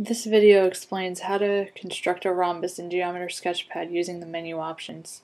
This video explains how to construct a rhombus in Geometry Sketchpad using the menu options.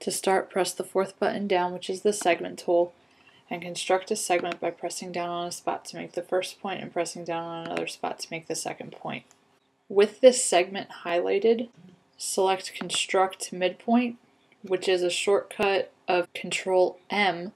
To start, press the fourth button down, which is the segment tool, and construct a segment by pressing down on a spot to make the first point and pressing down on another spot to make the second point. With this segment highlighted, select Construct Midpoint, which is a shortcut of Control M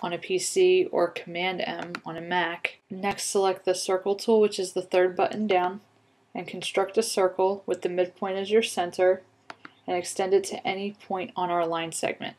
on a PC or Command M on a Mac. Next, select the Circle tool, which is the third button down, and construct a circle with the midpoint as your center and extend it to any point on our line segment.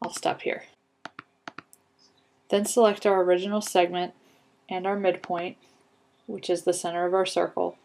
I'll stop here. Then select our original segment and our midpoint, which is the center of our circle,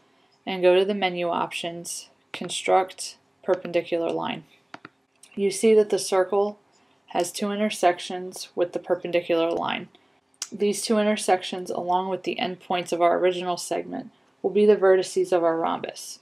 and go to the menu options, Construct Perpendicular Line. You see that the circle has two intersections with the perpendicular line. These two intersections, along with the endpoints of our original segment, will be the vertices of our rhombus.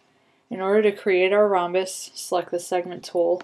In order to create our rhombus, select the segment tool,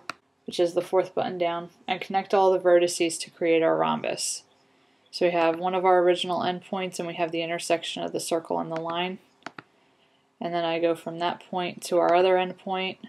which is the fourth button down, and connect all the vertices to create our rhombus. So we have one of our original endpoints and we have the intersection of the circle and the line. And then I go from that point to our other endpoint,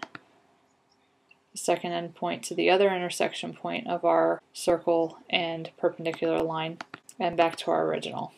the second endpoint to the other intersection point of our circle and perpendicular line, and back to our original.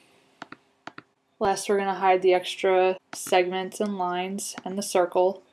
Last we're going to hide the extra segments and lines and the circle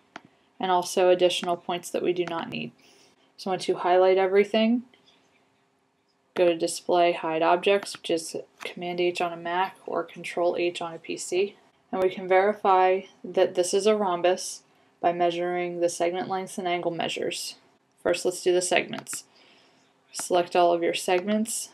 and also additional points that we do not need. So once you highlight everything, go to display hide objects which is command H on a Mac or control H on a PC and we can verify that this is a rhombus by measuring the segment lengths and angle measures. First let's do the segments. Select all of your segments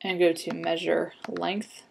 and go to measure length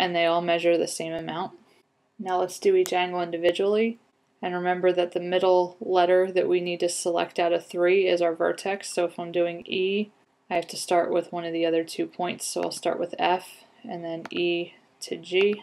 and they all measure the same amount. Now let's do each angle individually and remember that the middle letter that we need to select out of three is our vertex. So if I'm doing E I have to start with one of the other two points. So I'll start with F and then E to G.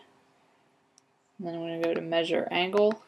And then I'm going to go to measure angle.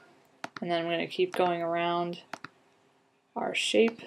And then I'm going to keep going around our shape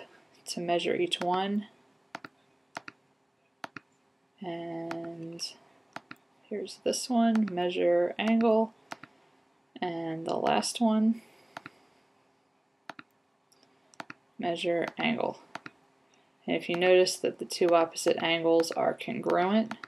to measure each one. And Here's this one, measure angle, and the last one, measure angle. And if you notice that the two opposite angles are congruent,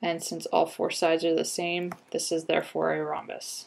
and since all four sides are the same, this is therefore a rhombus.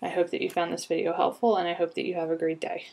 I hope that you found this video helpful, and I hope that you have a great day.